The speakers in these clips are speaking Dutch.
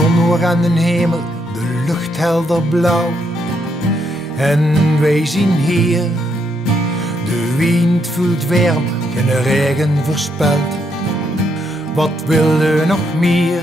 Zon aan de hemel, de lucht helder blauw. En wij zien hier, de wind voelt warm, geen regen voorspeld. Wat willen nog meer?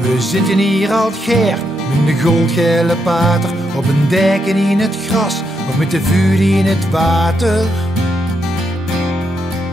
We zitten hier al geer, met de goldgele pater, op een dijken in het gras, of met de vuur in het water.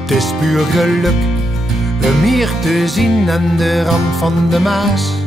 Het is puur geluk om hier te zien aan de rand van de Maas.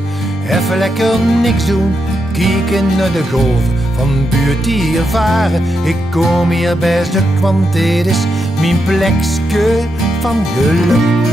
Even lekker niks doen, kijken naar de golven van buurt die hier varen. Ik kom hier stuk, want dit is mijn plekske van geluk.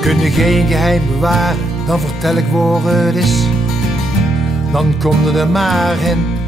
Kun je geen geheim bewaren, dan vertel ik waar is. Dan kom er maar in.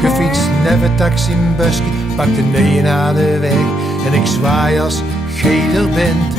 Gefietst, never taxi, busje, pak de nee naar de weg. En ik zwaai als gij er bent.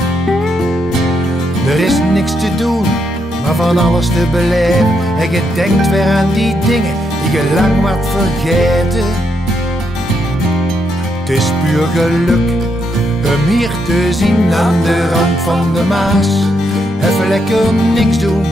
Er is niks te doen, maar van alles te beleven. En je denkt weer aan die dingen die je lang wat vergeten. Het is puur geluk om hier te zien aan de rand van de Maas. Even lekker niks doen,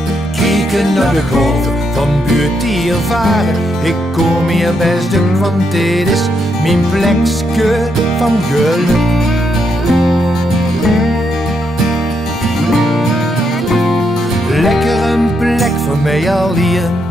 kijken naar de golven van buurt die hier. Ik kom hier bij stuk, want dit is mijn plekske van geluk. Lekker een plek voor mij alleen.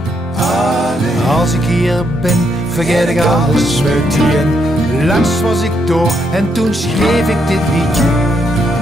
Als ik hier ben, vergeet ik alles meteen. Langs was ik door en toen schreef ik dit liedje.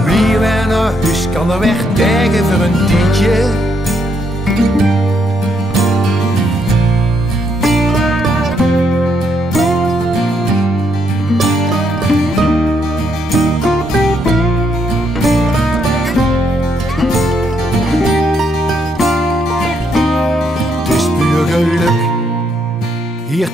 Wie wij naar huis kan er weg tegen voor een tietje.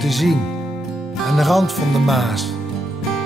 Te zien aan de rand van de Maas.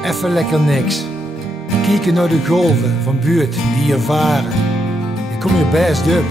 Even lekker niks. Kijken naar de golven van buurt die hier varen. Ik kom hier best up.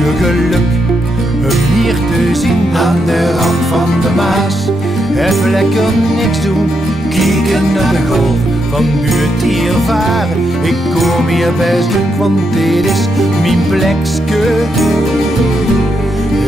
Het geluk om hier te zien aan de rand van de Maas. Even lekker niks doen, kijken naar de golven van buurt hier varen. Ik kom hier best up, want dit is mijn plekske.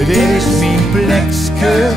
Dit is mijn plekske.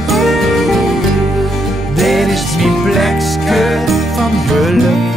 Dit is mijn plekske van geluk.